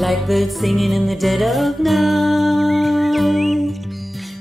Blackbirds singing in the dead of night.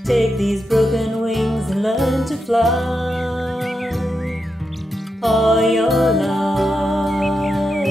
Take these broken wings and learn to fly. All your life,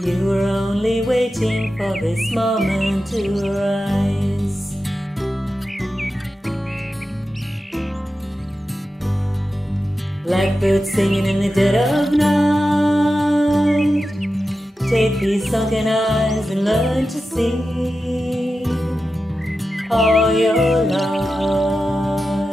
you were only waiting for this moment to arise. Like birds singing in the dead of night. Take these sunken eyes and learn to see all your life.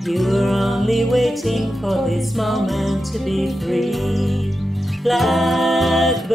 You were only waiting for this moment to be free. Blackbird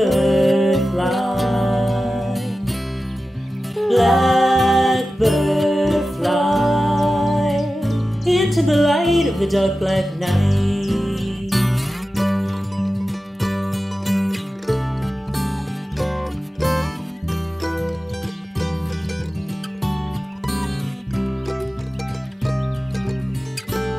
fly. Blackbird fly into the light of the dark black night.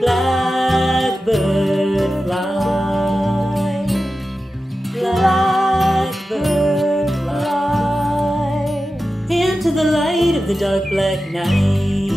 Blackbird fly. Blackbird fly into the light of the dark black night.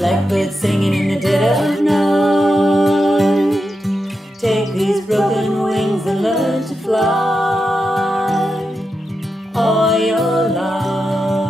Blackbirds singing in the dead of night. Take these broken wings and learn to fly. All your life,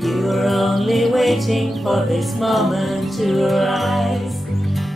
you were only waiting for this moment to arise.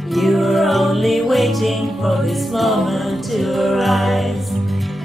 You were only waiting for this moment to arise.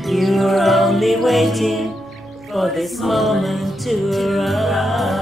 You were only waiting for this moment to arise.